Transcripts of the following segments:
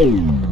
Oh.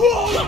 you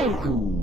Ooh.